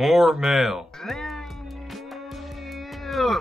more mail.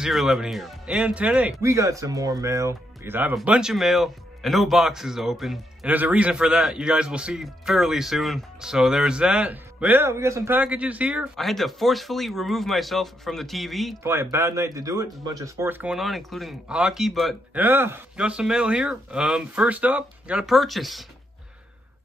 011 here. And today, we got some more mail because I have a bunch of mail and no boxes open. And there's a reason for that you guys will see fairly soon. So there's that. But yeah, we got some packages here. I had to forcefully remove myself from the TV. Probably a bad night to do it. There's a bunch of sports going on, including hockey. But yeah, got some mail here. Um, First up, got a purchase.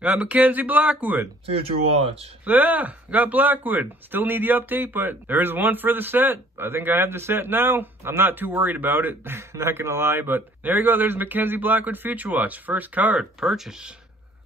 Got Mackenzie Blackwood. Future watch. Yeah, got Blackwood. Still need the update, but there is one for the set. I think I have the set now. I'm not too worried about it, not gonna lie, but there you go. There's Mackenzie Blackwood Future Watch. First card, purchase.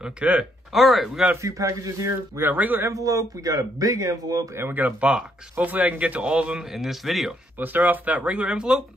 Okay. All right, we got a few packages here. We got a regular envelope, we got a big envelope, and we got a box. Hopefully I can get to all of them in this video. Let's start off with that regular envelope.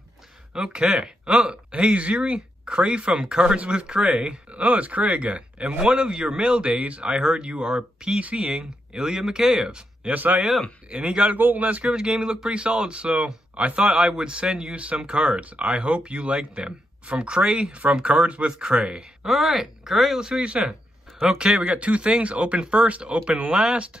Okay. Oh, hey Zeeree, Cray from Cards with Cray. Oh, it's Cray again. And one of your mail days, I heard you are PCing Ilya Mikheyev. Yes, I am. And he got a goal in that scrimmage game. He looked pretty solid, so I thought I would send you some cards. I hope you like them. From Cray, from Cards with Cray. All right, Cray, let's see what you sent. Okay, we got two things. Open first, open last.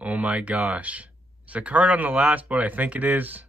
Oh my gosh. It's a card on the last, but I think it is.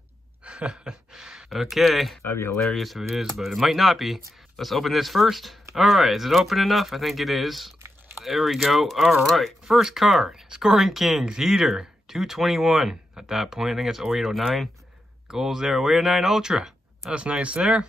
okay, that'd be hilarious if it is, but it might not be. Let's open this first. All right, is it open enough? I think it is. There we go. All right, first card. Scoring Kings, Heater, 221. At that point, I think it's 0809. Goals there, 0809 Ultra. That's nice there.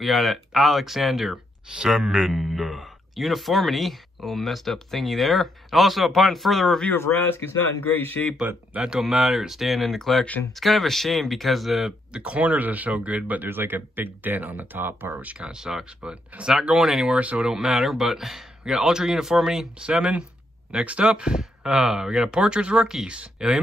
We got it, Alexander. Semin. Uniformity, a little messed up thingy there. Also, upon further review of Rask, it's not in great shape, but that don't matter. It's staying in the collection. It's kind of a shame because the, the corners are so good, but there's like a big dent on the top part, which kind of sucks. But it's not going anywhere, so it don't matter. But we got Ultra Uniformity, Semin. Next up, uh, we got a Portraits Rookies, Ilya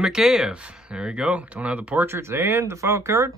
Mikheyev. There we go. Don't have the portraits and the final card.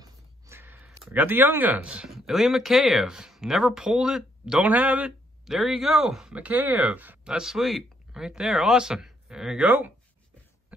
We got the Young Guns, Ilya Mikheyev. Never pulled it, don't have it. There you go, Mikheyev. That's sweet. Right there, awesome. There you go.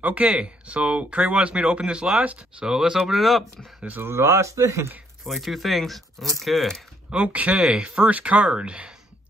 Okay, so Cray wants me to open this last, so let's open it up. This is the last thing. Only two things. Okay. Okay, first card.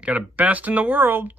Got a best in the world.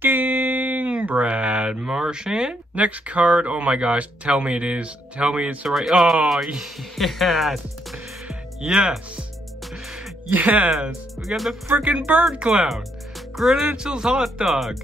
Freaking Brad Marchand. Next card, oh my gosh, tell me it is. Tell me it's the right, oh yes. Yes. Yes, we got the freaking bird clown. Credentials hot dog.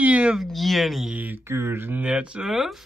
Yevgeny Kuznetsov.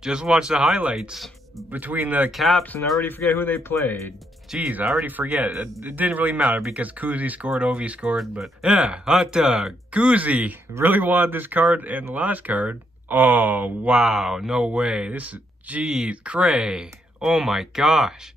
Just watch the highlights between the caps and I already forget who they played. Jeez, I already forget. It, it didn't really matter because Kuzi scored, Ovi scored, but yeah, hot dog. Kuzi really wanted this card and the last card. Oh, wow, no way. This is, jeez, Cray. Oh my gosh.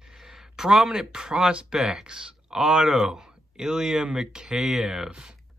Prominent prospects. Otto. Ilya Mikheyev.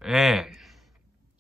Man.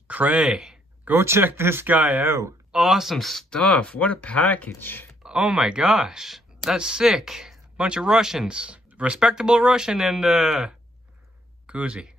Cray. Go check this guy out. Awesome stuff. What a package. Oh my gosh. That's sick. Bunch of Russians. Respectable Russian and, uh, Kuzi.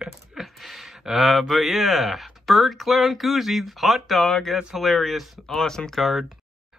uh, but yeah. Bird Clown Kuzi. Hot dog. That's hilarious. Awesome card.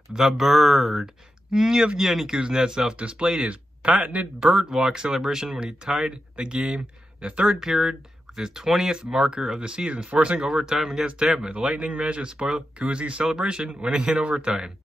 The Bird. Yevgeny Kuznetsov displayed his patented bird walk celebration when he tied the game in the third period with his 20th marker of the season, forcing overtime against Tampa. The Lightning managed to spoil Kuzi's celebration, winning in overtime.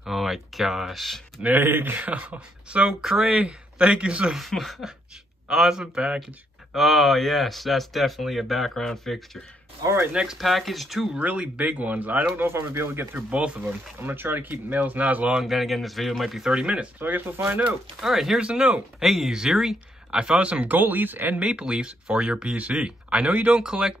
Oh my gosh. There you go. So, Cray, thank you so much. Awesome package. Oh, yes, that's definitely a background fixture. All right, next package, two really big ones. I don't know if I'm gonna be able to get through both of them. I'm gonna try to keep mails not as long. Then again, this video might be 30 minutes. So I guess we'll find out. All right, here's the note. Hey, Zeeree, I found some goalies and maple leafs for your PC. I know you don't collect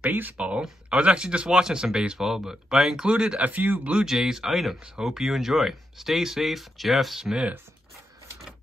baseball. I was actually just watching some baseball, but, but I included a few Blue Jays items. Hope you enjoy. Stay safe, Jeff Smith.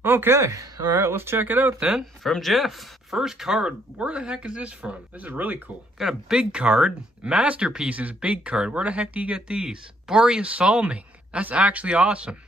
Okay, all right, let's check it out then. From Jeff. First card, where the heck is this from? This is really cool. Got a big card. Masterpieces big card. Where the heck do you get these? Borje Salming. That's actually awesome.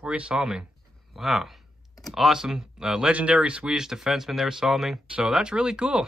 Borje Salming. Wow. Awesome. Uh, legendary Swedish defenseman there, Salming. So that's really cool.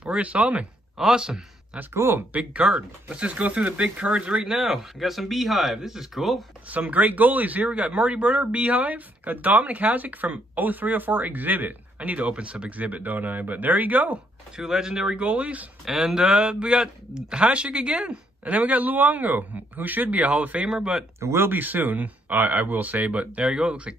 Borje Salming. Awesome. That's cool. Big card. Let's just go through the big cards right now. We got some Beehive. This is cool. Some great goalies here. We got Marty Brodeur, Beehive. Got Dominik Hasek from 0304 Exhibit. I need to open some Exhibit, don't I? But there you go. Two legendary goalies. And uh, we got Hasek again. And then we got Luongo, who should be a Hall of Famer, but will be soon, I, I will say. But there you go. It looks like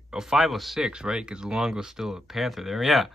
a 506, right? Because Luongo's still a Panther there. Yeah.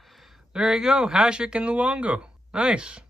There you go. Hasek and Luongo. Nice.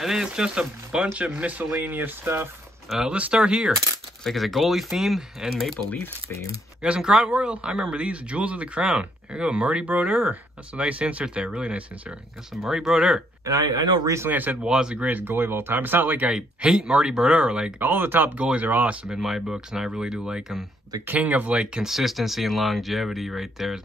And then it's just a bunch of miscellaneous stuff. Uh, let's start here. Looks like it's a goalie theme and Maple Leafs theme. We got some Crown Royal. I remember these. Jewels of the Crown. There you go. Marty Brodeur. That's a nice insert there. Really nice insert. Got some Marty Brodeur. And I, I know recently I said was the greatest goalie of all time. It's not like I hate Marty Brodeur. Like, all the top goalies are awesome in my books, and I really do like them. The king of, like, consistency and longevity right there is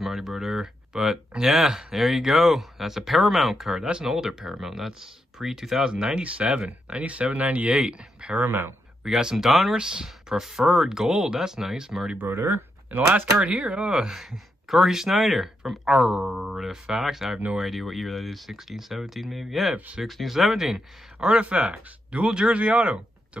Marty Brodeur. But, yeah, there you go. That's a Paramount card. That's an older Paramount. That's pre-2000, 97. 97, 98. Paramount. We got some Donruss. Preferred gold. That's nice. Marty Brodeur. And the last card here, oh, Cory Schneider from Artifacts. I have no idea what year that is, 16, 17 maybe? Yeah, 16, 17. Artifacts, dual jersey auto to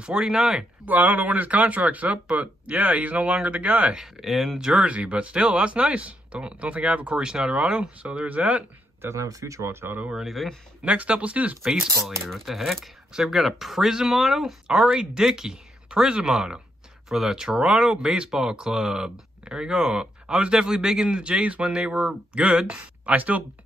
49. Well, I don't know when his contract's up, but yeah, he's no longer the guy in jersey, but still, that's nice. Don't, don't think I have a Cory Schneider auto, so there's that. Doesn't have a Future Watch auto or anything. Next up, let's do this baseball here. What the heck? Looks like we got a Prism auto. R.A. Dickey, Prism auto for the Toronto Baseball Club. There you go. I was definitely big in the Jays when they were good. I still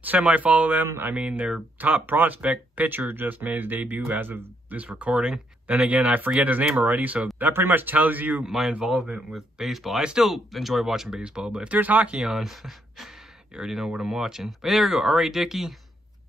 semi-follow them. I mean, their top prospect pitcher just made his debut as of this recording. Then again, I forget his name already, so that pretty much tells you my involvement with baseball. I still enjoy watching baseball, but if there's hockey on, you already know what I'm watching. But there we go, R.A. Dickey.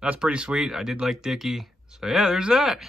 That's pretty sweet. I did like Dickey. So yeah, there's that.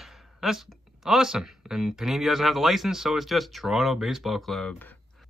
That's awesome. And Panini doesn't have the license, so it's just Toronto Baseball Club.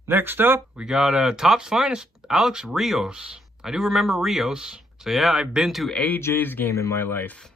Next up, we got uh, Topps Finest, Alex Rios. I do remember Rios. So yeah, I've been to a Jays game in my life.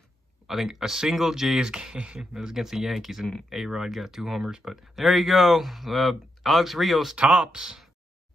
I think a single Jays game. it was against the Yankees and A-Rod got two homers. But there you go. Uh, Alex Rios, Topps.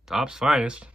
Topps Finest.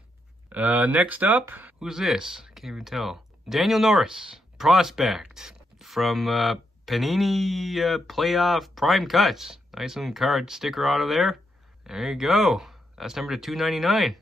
Uh, next up, who's this? Can't even tell. Daniel Norris, prospect from uh, Panini uh, Playoff Prime Cuts. Nice little card sticker out of there. There you go. That's number to 299.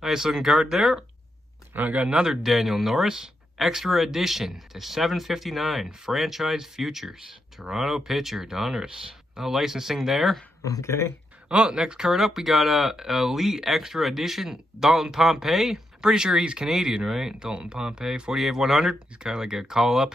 Nice looking card there. I got another Daniel Norris. Extra edition to 759 franchise futures. Toronto pitcher Donruss. No licensing there. Okay. Oh, next card up, we got a uh, elite extra edition Dalton Pompey. Pretty sure he's Canadian, right? Dalton Pompey, 48 100. He's kind of like a call up.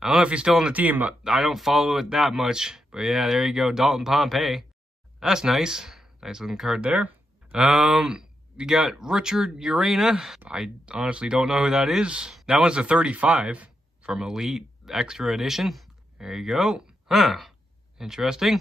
I don't know if he's still on the team. But I don't follow it that much. But yeah, there you go, Dalton Pompey. That's nice. Nice looking card there. Um, we got Richard Urena. I honestly don't know who that is. That one's a 35 from Elite Extra Edition. There you go. Huh. Interesting.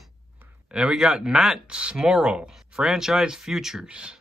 And then we got Matt Smoral, Franchise Futures.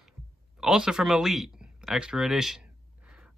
Also from Elite Extra Edition.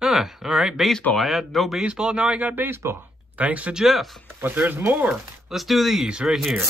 Huh. All right. Baseball. I had no baseball. Now I got baseball. Thanks to Jeff. But there's more. Let's do these right here.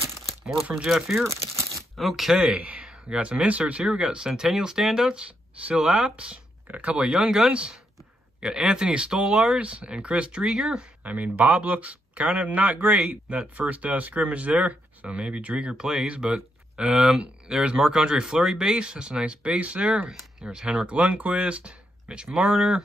More from Jeff here. Okay. We got some inserts here. We got Centennial standouts, Syl Apps, got a couple of young guns. Got Anthony Stolarz and Chris Driedger. I mean, Bob looks kind of not great, that first uh, scrimmage there. So maybe Driedger plays, but um, there's Marc-Andre Fleury base. That's a nice base there. There's Henrik Lundqvist, Mitch Marner,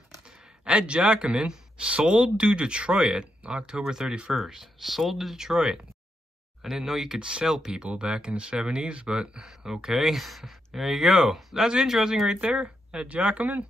Ed Giacomin. Sold to Detroit October 31st. Sold to Detroit. I didn't know you could sell people back in the 70s, but okay. there you go. That's interesting right there Ed Giacomin.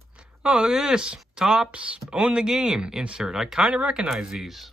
Oh, look at this. Topps Own the Game insert. I kind of recognize these.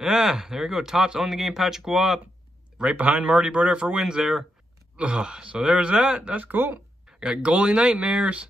Yeah, there you go. Topps Own the Game Patrick Roy. Right behind Marty Brodeur for wins there. Ugh, so there's that. That's cool. Got Goalie Nightmares.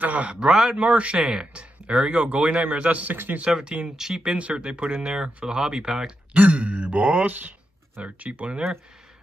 Ugh, Brad Marchand. There you go, Goalie Nightmares. That's 1617 cheap insert they put in there for the hobby pack. D boss. Another cheap one in there.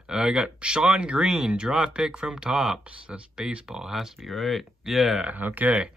I uh, got Sean Green, draft pick from Topps. That's baseball, has to be, right? Yeah, okay.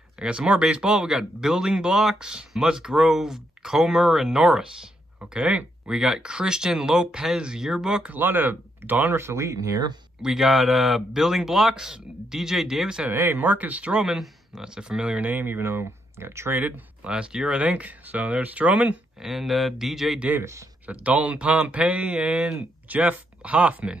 I got some more baseball. We got Building Blocks, Musgrove, Comer, and Norris. Okay. We got Christian Lopez yearbook. A lot of Donruss Elite in here. We got uh, Building Blocks, DJ Davis, and hey, Marcus Stroman. That's a familiar name, even though got traded last year, I think. So there's Stroman and uh, DJ Davis. So Dalton Pompey and Jeff Hoffman.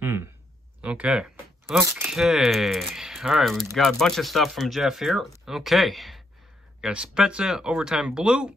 Hmm. Okay. Okay. All right, we got a bunch of stuff from Jeff here. Okay. Got a Spezza Overtime Blue.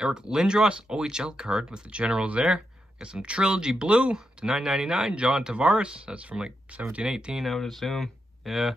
Eric Lindros OHL card with the Generals there. Got some Trilogy Blue to 9.99. John Tavares. That's from like 17, 18, I would assume. Yeah.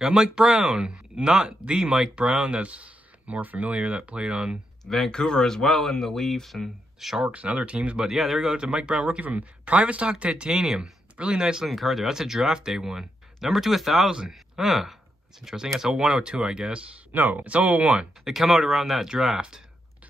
Got Mike Brown. Not the Mike Brown that's more familiar that played on Vancouver as well in the Leafs and Sharks and other teams. But yeah, there we go. It's a Mike Brown rookie from Private Stock Titanium. Really nice looking card there. That's a draft day one. Number to a thousand. Huh. That's interesting. That's 0102, I guess. No, it's 001. They come out around that draft.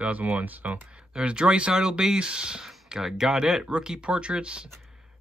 2001. So there's Draisaitl base. Got Gaudette rookie portraits.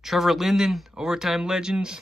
Trevor Linden overtime legends.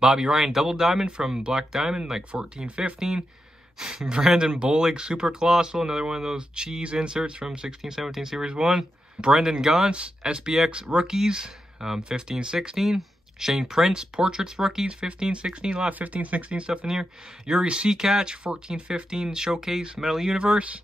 Bobby Ryan double diamond from Black Diamond, like 14, 15. Brandon Bollig super colossal, another one of those cheese inserts from 16, 17 series one. Brendan Gaunce SPX rookies, um, 15, 16. Shane Prince, Portraits Rookies, 15, 16, a lot of 15, 16 stuff in here. Yuri Catch, 14, 15 Showcase, Metal Universe.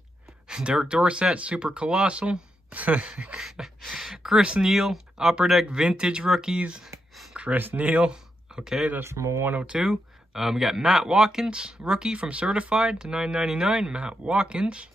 Derek Dorsett, Super Colossal. Chris Neil, Upper Deck Vintage Rookies. Chris Neil. okay, that's from a 102. Um, we got Matt Watkins, rookie from Certified to 9.99. Matt Watkins.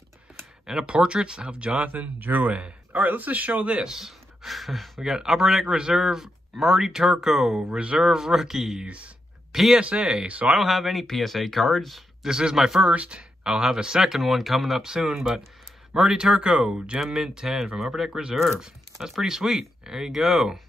And a portraits of Jonathan Drouin. All right, let's just show this. we got Upper Deck Reserve Marty Turco, reserve rookies. PSA, so I don't have any PSA cards. This is my first. I'll have a second one coming up soon, but Marty Turco, Gem Mint 10 from Upper Deck Reserve. That's pretty sweet. There you go.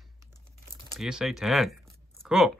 PSA 10. Cool.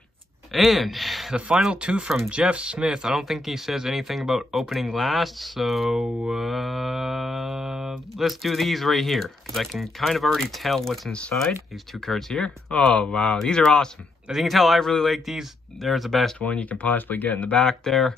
And the final two from Jeff Smith. I don't think he says anything about opening last, so uh, let's do these right here because I can kind of already tell what's inside. These two cards here. Oh, wow. These are awesome. As you can tell, I really like these. There's the best one you can possibly get in the back there.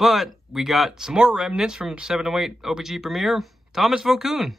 But we got some more remnants from 708 OPC Premier. Tomas Vokoun.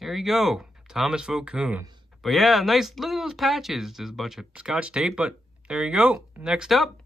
There you go. Tomas Vokoun. But yeah, nice. Look at those patches. There's a bunch of scotch tape, but there you go. Next up,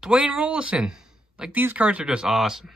Dwayne Roloson. Like, these cards are just awesome.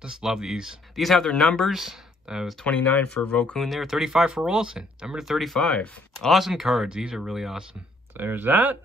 Just love these. These have their numbers. That was 29 for Vokoun there, 35 for Roloson. Number 35. Awesome cards. These are really awesome. there's that.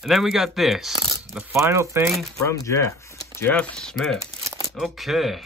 And then we got this. The final thing from Jeff. Jeff Smith. Okay.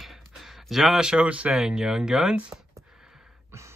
Josh Ho-Sang, Young Guns.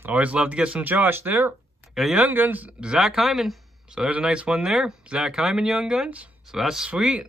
Always love to get some Josh there. Young Guns, Zach Hyman. So there's a nice one there. Zach Hyman Young Guns. So that's sweet.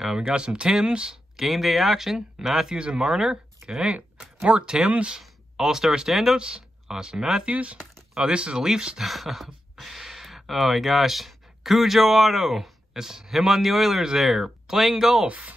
Uh, we got some Tim's. Game day action. Matthews and Marner. Okay. More Tim's. All-star standouts. Auston Matthews. Oh, this is Leaf stuff. oh my gosh. Cujo Auto. It's him on the Oilers there. Playing golf.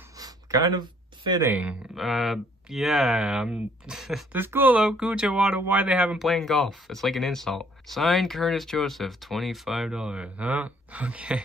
Kind of fitting. Uh, yeah, um, this cool though. Cujo Auto, why they haven't playing golf? It's like an insult. Signed Curtis Joseph, $25, huh? Okay.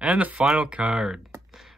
And the final card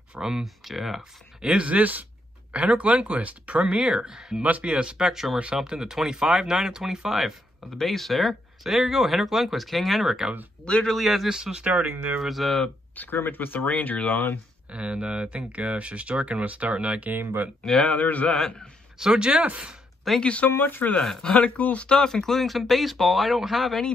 from Jeff. Is this Henrik Lundqvist, Premier? Must be a Spectrum or something. The 25, 9 of 25 of the base there. So there you go, Henrik Lundqvist, King Henrik. I was literally, as this was starting, there was a scrimmage with the Rangers on. And uh, I think uh, was starting that game, but yeah, there's that. So Jeff, thank you so much for that. A lot of cool stuff, including some baseball. I don't have any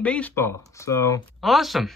baseball. So awesome.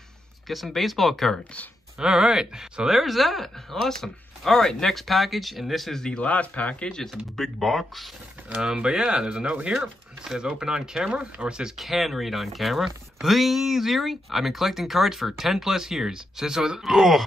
Get some baseball cards. All right, so there's that. Awesome. All right, next package, and this is the last package. It's a big box. Um, but yeah, there's a note here. It says open on camera, or it says can read on camera. Please, Erie. I've been collecting cards for 10 plus years. Since I was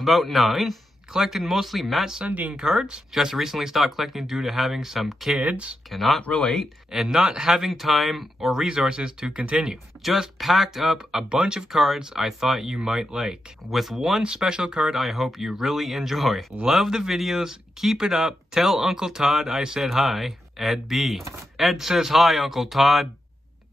about nine collected mostly Mats Sundin cards. Just recently stopped collecting due to having some kids, cannot relate, and not having time or resources to continue. Just packed up a bunch of cards I thought you might like. With one special card I hope you really enjoy. Love the videos, keep it up, tell Uncle Todd I said hi, Ed B. Ed says hi Uncle Todd.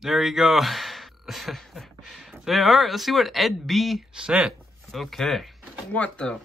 There you go. so, Alright, let's see what Ed B sent. Okay. What the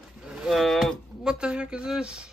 uh, what the heck is this?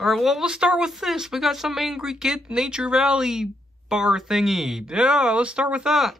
Alright, well, let's start with this. We got some Angry Kid Nature Valley bar thingy. Yeah, let's start with that.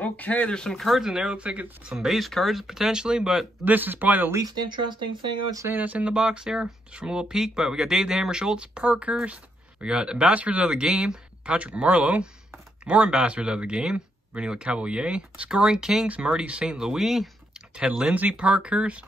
Okay, there's some cards in there. Looks like it's some base cards, potentially, but this is probably the least interesting thing I would say that's in the box there. Just from a little peek, but we got Dave the Hammer Schultz, Parkhurst. We got Ambassadors of the Game, Patrick Marleau. More Ambassadors of the Game, Vinny Lecavalier. Scoring Kings, Marty St. Louis. Ted Lindsay Parkhurst.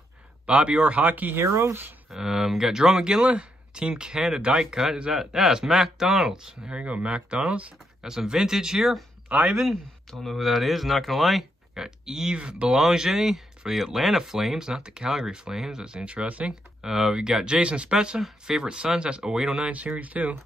Bobby Orr Hockey Heroes. Um, got Joe McGinley. Team Canada die cut. Is that? It's McDonald's. There you go, McDonald's. Got some vintage here. Ivan. Don't know who that is, not gonna lie. Got Yves Belanger for the Atlanta Flames, not the Calgary Flames. That's interesting. Uh, we got Jason Spezza, favorite sons. That's 0809 series too.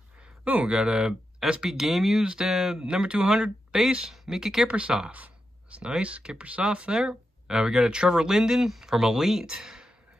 Oh, we got a SP game used uh, number 200 base, Miikka Kiprusoff. That's nice, Kiprusoff there. Uh, we got a Trevor Linden from Elite.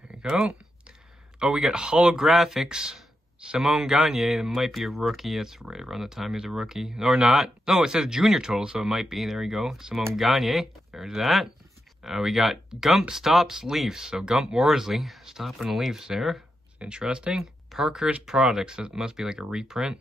There you go. Oh, we got holographics. Simon Gagne, it might be a rookie. That's right around the time he's a rookie. Or not. No, it says junior total, so it might be. There you go. Simon Gagne. There's that. Uh, we got Gump stops Leafs. So Gump Worsley stopping the Leafs there. Interesting. Parkhurst Products. That must be like a reprint.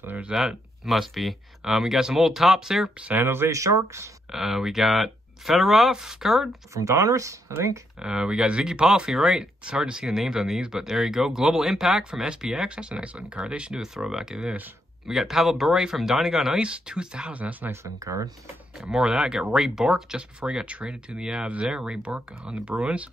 So there's that. Must be. Um, we got some old Topps there. San Jose Sharks. Uh, we got Fedorov card from Donruss, I think. Uh, we got Ziggy Palffy, right? It's hard to see the names on these, but there you go. Global Impact from SPX. That's a nice looking card. They should do a throwback of this. We got Pavel Bure from Dynagon Ice, 2000. That's a nice looking card. Got more of that. Got Ray Bourque just before he got traded to the Avs there. Ray Bourque on the Bruins.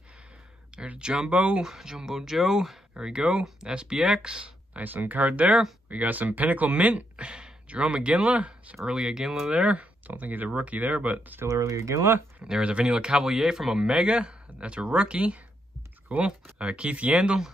There's Jumbo, Jumbo Joe. There we go. SPX. Nice looking card there. We got some Pinnacle Mint. Jarome Iginla. It's early Iginla there. Don't think he's a rookie there, but still early Iginla. There's a Vinny Lecavalier from Omega. That's a rookie. Cool. Uh, Keith Yandle,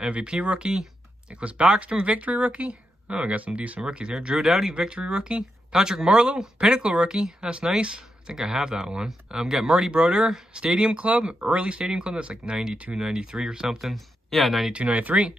MVP rookie. Nicklas Backstrom, victory rookie. Oh, I got some decent rookies here. Drew Doughty, victory rookie. Patrick Marleau, Pinnacle rookie. That's nice. I think I have that one. Um, got Marty Brodeur, Stadium Club, early Stadium Club. That's like 92, 93 or something. Yeah, 92, 93.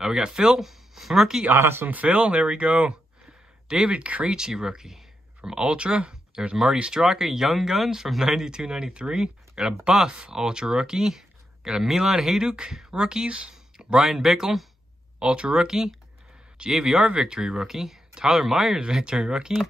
Uh, we got Phil, rookie. Awesome, Phil. There we go. David Krejci, rookie from Ultra. There's Marty Straka, Young Guns from 92, 93. Got a Buff Ultra rookie. Got a Milan Hejduk rookies. Brian Bickell, Ultra rookie. JVR victory rookie. Tyler Myers victory rookie.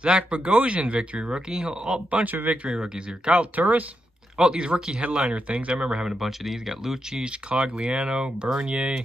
Zach Bogosian victory rookie. A bunch of victory rookies here. Kyle Turris. Oh, these rookie headliner things. I remember having a bunch of these. got Lucic, Cogliano, Bernier,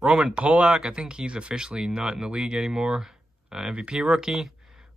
Roman Polak. I think he's officially not in the league anymore. Uh, MVP rookie.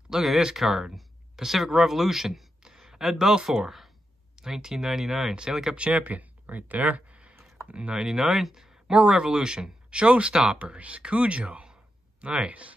Look at this card. Pacific Revolution. Ed Belfour. 1999. Stanley Cup champion. Right there. 99. More Revolution. Showstoppers. Cujo. Nice.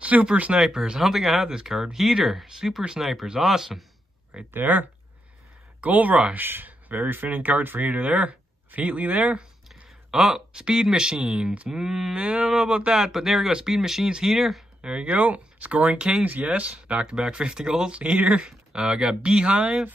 Super Snipers. I don't think I have this card. Heater. Super Snipers. Awesome. Right there. Gold Rush. Very fitting card for Heater there. Heatley there. Oh, Speed Machines. Mm, I don't know about that, but there we go. Speed Machines Heater. There you go. Scoring Kings, yes. Back-to-back -back 50 goals Heater. Uh, got Beehive.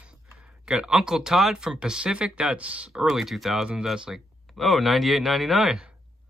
Got Uncle Todd from Pacific. That's early 2000s. That's like, oh, 98, 99.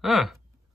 Huh.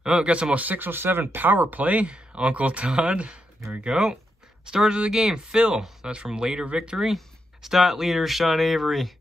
Oh, got some 0607 power play. Uncle Todd. There we go. Stars of the game, Phil. That's from later victory. Stat leader, Sean Avery.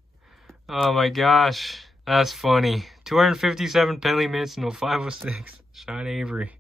Oh my gosh. That's funny. 257 penalty minutes in 0506. Sean Avery.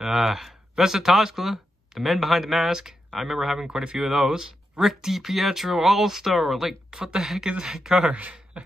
Ah. Uh, Vesa Toskala. The men behind the mask. I remember having quite a few of those. Rick DiPietro All-Star. Like, what the heck is that card? and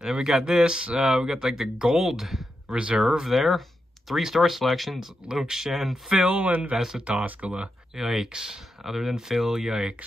then we got this. Uh, we got like the gold reserve there. Three star selections, Luke Schenn, Phil, and Vesa Toskala. Yikes. Other than Phil, yikes.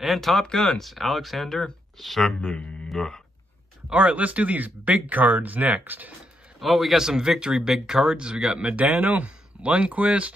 And Top Guns, Alexander. Semin. Alright, let's do these big cards next. Oh, we got some victory big cards. We got Modano, Lundqvist.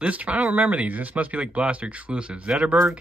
This, I don't remember these. This must be like Blaster exclusive. Zetterberg,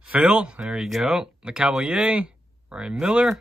Phil, there you go. Lecavalier, Ryan Miller,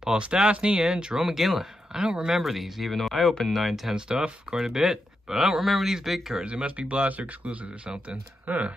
Paul Stastny, and Jarome Iginla. I don't remember these, even though I opened 910 stuff quite a bit. But I don't remember these big cards. They must be Blaster exclusives or something. Huh.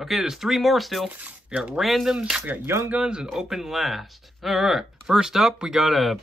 Okay, there's three more still. We got randoms, we got young guns, and open last. Alright, first up, we got a,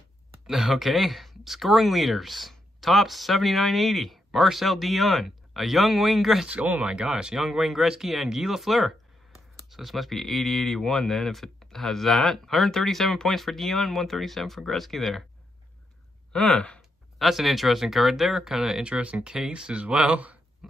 okay, scoring leaders. Topps 7980, Marcel Dionne, A young Wayne Gretzky, oh my gosh, young Wayne Gretzky and Guy Lafleur. So this must be 8081 then, if it has that. 137 points for Dionne, 137 for Gretzky there. Huh. That's an interesting card there. Kind of interesting case as well.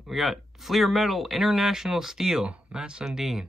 We got Fleer Metal International Steel. Mats Sundin.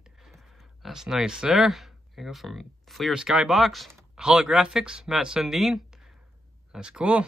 That's nice there. You go from Fleer Skybox. Holographics. Mats Sundin. That's cool.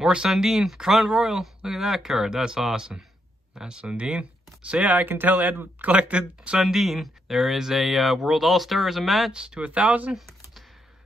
More Sundin. Crown Royal. Look at that card. That's awesome. Mats Sundin. So yeah, I can tell Ed collected Sundin. There is a uh, World All-Star as a Mats to a thousand.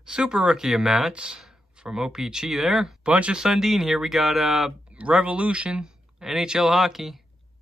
Super Rookie of Mats from OPC there. Bunch of Sundin here. We got uh, Revolution, NHL Hockey.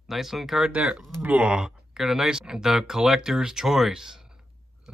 Nice one card there. Blah. Got a nice, the collector's choice.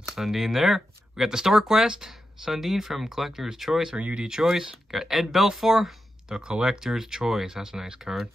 Sundin there. We got the Star Quest, Sundin from Collector's Choice or UD Choice. Got Ed Belfour, the Collector's Choice. That's a nice card.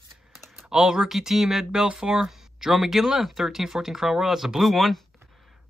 All rookie team, Ed Belfour. Jarome Iginla, 13-14 Crown Royal. That's the blue one.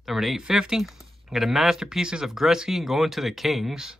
Number 850. Got a Masterpieces of Gretzky going to the Kings.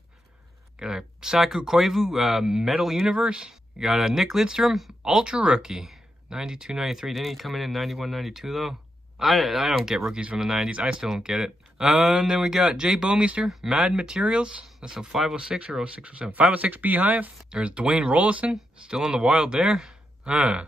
Got a Saku Koivu uh, Metal Universe. Got a Nick Lidstrom Ultra Rookie. 92, 93. Didn't he come in in 91, 92 though? I, I don't get rookies from the 90s. I still don't get it. Uh, and then we got Jay Bouwmeester, Mad Materials. That's a 506 or 0607. 506 Beehive. There's Dwayne Roloson, still in the wild there. Huh.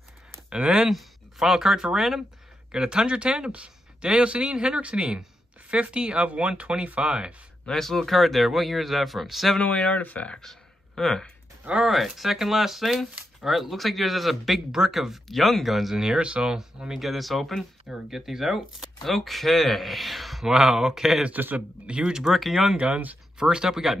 And then, final card for random, got a Tundra Tandems. Daniel Sedin, Henrik Sedin. 50 of 125. Nice little card there. What year is that from? 708 Artifacts. Huh. Alright, second last thing. Alright, looks like there's, there's a big brick of Young Guns in here, so let me get this open, or get these out. Okay, wow, okay, it's just a huge brick of Young Guns. First up, we got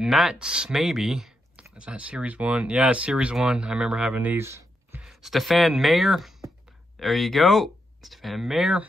Matt maybe. Is that Series 1? Yeah, Series 1, I remember having these. Stefan Mayer, there you go, Stefan Mayer.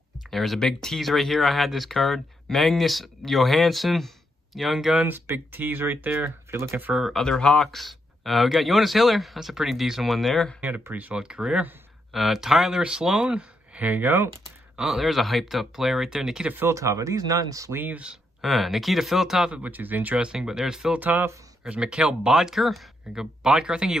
There's a big tease right here, I had this card. Magnus Johansson, Young Guns, big tease right there, if you're looking for other Hawks. Uh, we got Jonas Hiller. That's a pretty decent one there. He had a pretty solid career. Uh, Tyler Sloan. Here you go. Oh, there's a hyped up player right there. Nikita Filatov. Are these not in sleeves? Huh, Nikita Filatov, which is interesting, but there's Filatov. There's Mikhail Boedker. Go. Boedker, I think he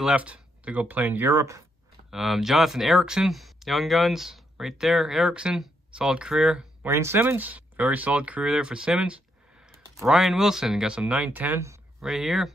left to go play in Europe. Um, Jonathan Ericsson. Young Guns. Right there. Ericsson. Solid career. Wayne Simmonds, Very solid career there for Simmonds. Ryan Wilson. Got some 910 right here.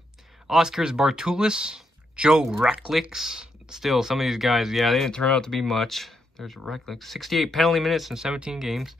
Oskars Bartulis, Joe Recklicks. Still, some of these guys, yeah, they didn't turn out to be much. There's Recklicks. 68 penalty minutes in 17 games.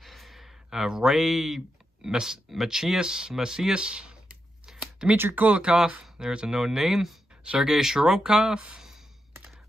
Uh, Ray Machias, Macias. Dmitry Kulikov. There's a known name. Sergei Shirokov.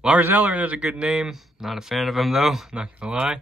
Lars Eller, there's a good name. Not a fan of him, though. Not gonna lie.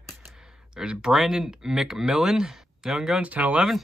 There's Brandon McMillan. Young Guns, 10-11.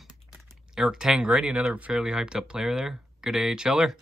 Eric Tangradi, another fairly hyped up player there. Good AHLer.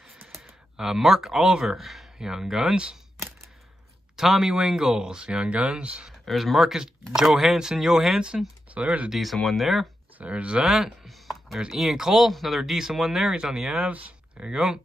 Uh, Mark Olver, Young Guns. Tommy Wingels, Young Guns. There's Marcus Johansson Johansson. So there's a decent one there. So there's that. There's Ian Cole, another decent one there. He's on the Avs. There you go.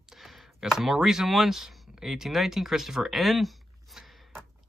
Got some more recent ones. 1819, Christopher N.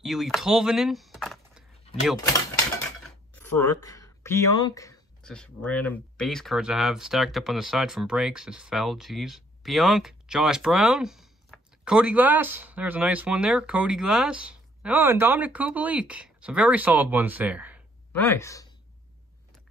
Eeli Tolvanen. Neil Frick. Pionk. Just random base cards I have stacked up on the side from breaks. It's fell, jeez. Pionk, Josh Brown, Cody Glass. There's a nice one there. Cody Glass. Oh, and Dominik Kubalik. Some very solid ones there. Nice.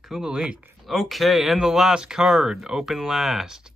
Kubalik. Okay, and the last card. Open last.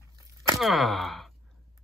Ah.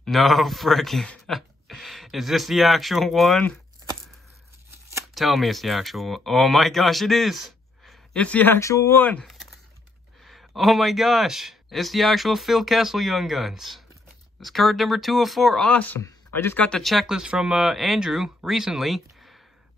No, frickin'. is this the actual one? Tell me it's the actual one. Oh my gosh, it is. It's the actual one. Oh my gosh. It's the actual Phil Kessel Young Guns. This card number 204, awesome. I just got the checklist from uh, Andrew recently.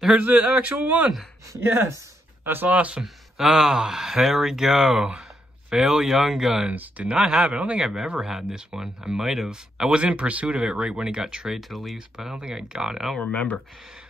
There's the actual one. Yes. That's awesome. Ah, there we go. Phil Young Guns. Did not have it. I don't think I've ever had this one. I might have. I was in pursuit of it right when he got traded to the Leafs, but I don't think I got it. I don't remember.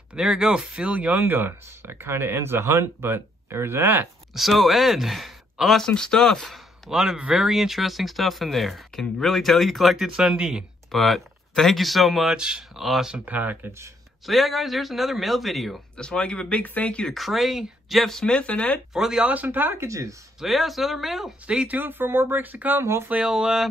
But there we go, Phil Young Guns. That kind of ends the hunt, but there's that. So, Ed, awesome stuff. A lot of very interesting stuff in there. Can really tell you collected Sundin. But thank you so much. Awesome package. So yeah, guys, there's another mail video. Just want to give a big thank you to Cray, Jeff Smith, and Ed for the awesome packages. So yeah, it's another mail. Stay tuned for more breaks to come. Hopefully I'll uh,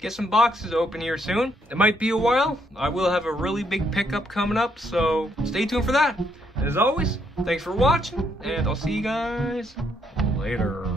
get some boxes open here soon. It might be a while. I will have a really big pickup coming up, so stay tuned for that. And as always, thanks for watching, and I'll see you guys later.